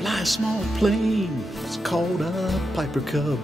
fly a small plane. It's called a Piper Cub.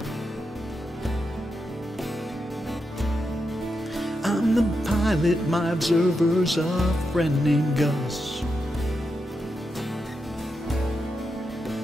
I'm the pilot, my observer's a friend named Gus.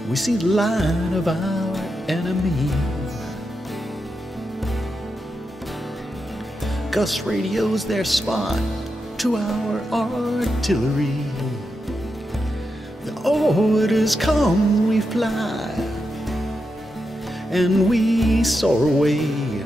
We see the line of our enemy. Gus radios their spot to our artillery. The orders come, we fly, and we soar away.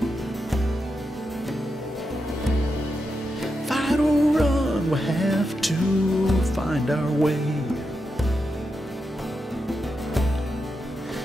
Fight or run, we have to find our way.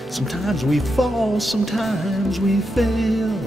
Sometimes we fall, sometimes we fail.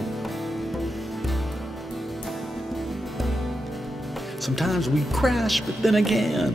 Sometimes we crash, but then again,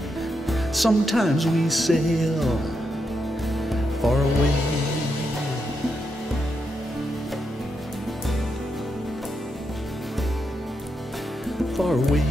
sometimes we sail far away. Far away.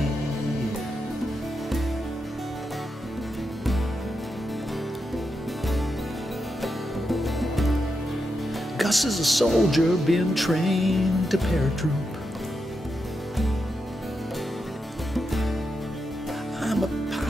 Gus is a soldier being trained to paratroop.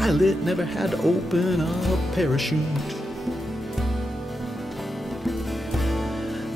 Pilot, never had to open a parachute.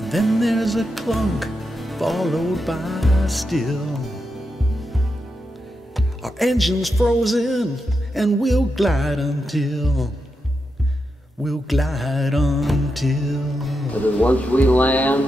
Then there's a clunk, followed by still. Our engine's frozen, and we'll glide until. We'll glide until. But once we land,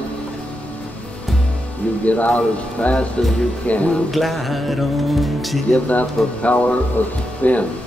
you get out as fast as you can. We'll glide until. Give that propeller a spin.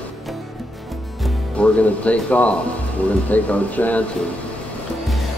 We're gonna take off. We're gonna take our chances.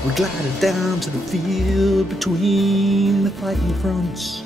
We glided down to the field between the fighting fronts.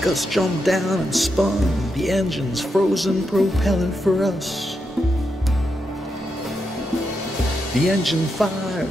Gus jumped down and spun the engine's frozen propeller for us. The engine fired.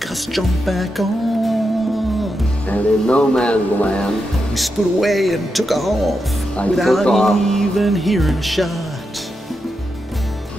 Gus jumped back on. And in no man's land, We split away and took off I without took off. even hearing a shot.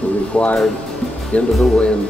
we required into the wind.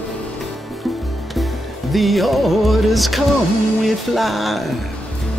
The orders come, we fly.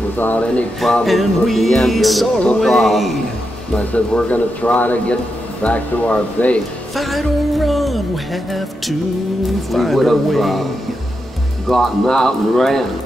without any problem. And we the engine soar away. off. And I said, we're going to try to get back to our base. Fight or run, we have to We find would our have way. uh, gotten out and ran.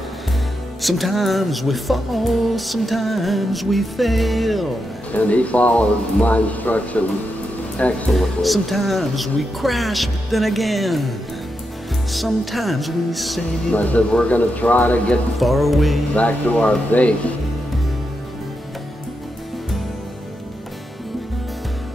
Sometimes we fall, sometimes we fail. And he followed my instructions excellently. Sometimes we crash, but then again, sometimes we and I said, we're going to try to get far away. back to our base.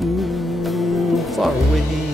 Ooh, far away.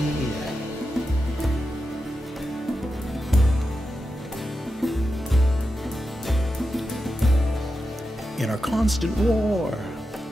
Constant war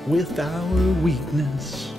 with our weakness,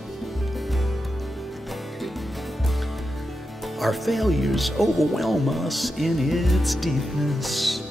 our failures overwhelm us in its deepness.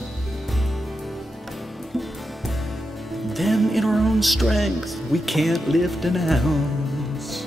Then, in our own strength, we can't lift an ounce.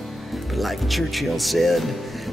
But, like Churchill said,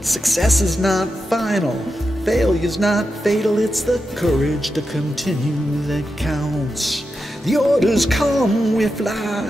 success is not final, failure's not fatal, it's the courage to continue that counts. The orders come, we fly,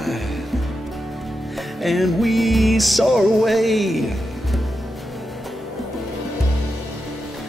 and we soar away.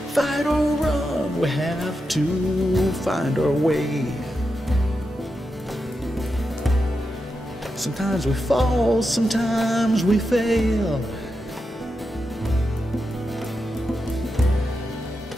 Fight or run, we have to find our way. Sometimes we fall, sometimes we fail.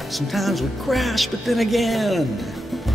Sometimes we crash, but then again,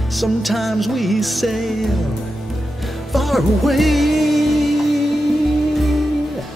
sometimes we sail far away,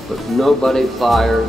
But nobody fired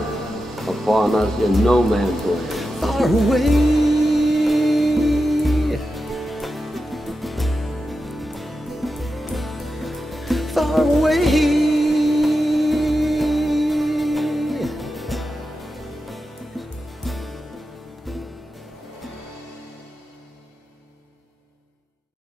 upon us in no man's land. far away.